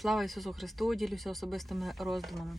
Слава Ісусу Христу! Ділюся особистими роздумами.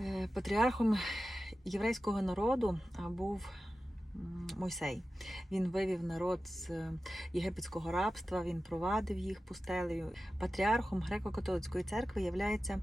Е, Патріархом єврейського народу був Мойсей. Він вивів народ з е, єгипетського рабства, він провадив їх пустелею. Патріархом греко-католицької церкви є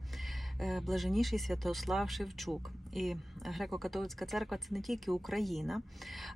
блаженніший Святослав Шевчук. І греко-католицька церква це не тільки Україна,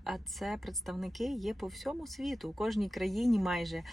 а це представники є по всьому світу. У кожній країні майже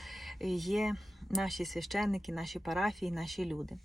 є наші священники, наші парафії, наші люди.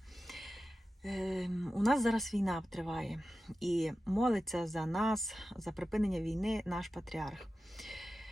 Ем, У нас зараз війна триває і молиться за нас, за припинення війни наш патріарх.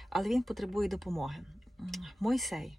Але він потребує допомоги. Мойсей,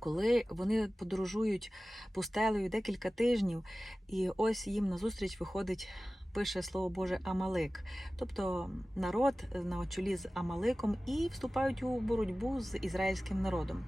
коли вони подорожують пустелею декілька тижнів, і ось їм назустріч виходить. Пише слово Боже Амалик, тобто народ на чолі з Амаликом і вступають у боротьбу з ізраїльським народом.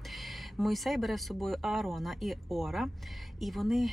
Мойсей бере з собою Аарона і Ора, і вони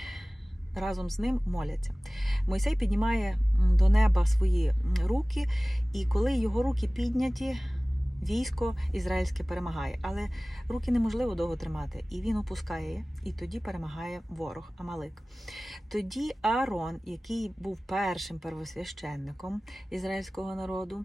разом з ним моляться. Мойсей піднімає до неба свої руки, і коли його руки підняті, військо ізраїльське перемагає. Але руки неможливо довго тримати, і він опускає, і тоді перемагає ворог Амалик. Тоді Аарон, який був першим первосвященником ізраїльського народу,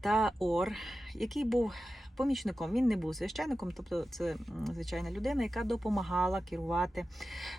та Ор, який був помічником, він не був священником, тобто це звичайна людина, яка допомагала керувати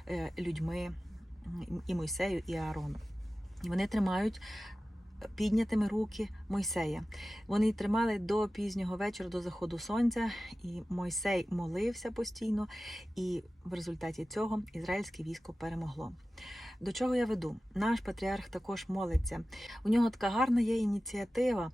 е, людьми і Мойсею, і Аарону. Вони тримають піднятими руки Мойсея. Вони тримали до пізнього вечора, до заходу сонця, і Мойсей молився постійно, і в результаті цього ізраїльське військо перемогло. До чого я веду? Наш патріарх також молиться. У нього така гарна є ініціатива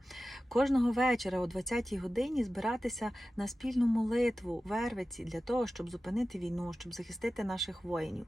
кожного вечора о 20-й годині збиратися на спільну молитву в Ервиці для того, щоб зупинити війну, щоб захистити наших воїнів.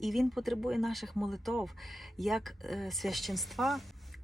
І він потребує наших молитов як е, священства.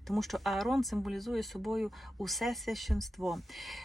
Тому що Аарон символізує собою усе священство,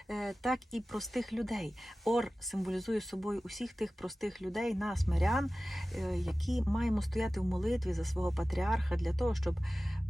Е, так і простих людей. Ор символізує собою усіх тих простих людей, нас, мирян, е, які маємо стояти в молитві за свого патріарха для того, щоб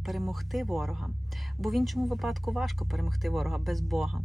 перемогти ворога. Бо в іншому випадку важко перемогти ворога без Бога.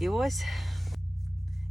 І ось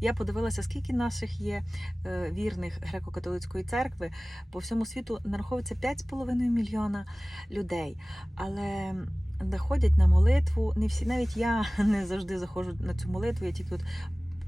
я подивилася, скільки наших є е, вірних греко-католицької церкви. По всьому світу нараховується 5,5 мільйона людей. Але заходять на молитву. Не всі, навіть я не завжди заходжу на цю молитву, я тільки от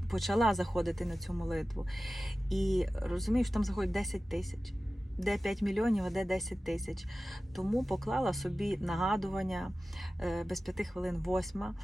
почала заходити на цю молитву. І розумію, що там заходить 10 тисяч. Де 5 мільйонів, а де 10 тисяч. Тому поклала собі нагадування е, без 5 хвилин восьма.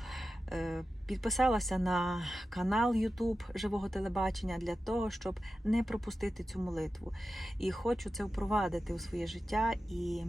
Е, Підписалася на канал YouTube живого телебачення для того, щоб не пропустити цю молитву. І хочу це впровадити у своє життя. І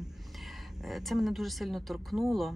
це мене дуже сильно торкнуло.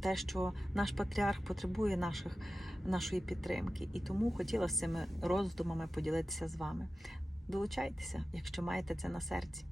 Те, що наш патріарх потребує наших, нашої підтримки. І тому хотіла з цими роздумами поділитися з вами. Долучайтеся, якщо маєте це на серці.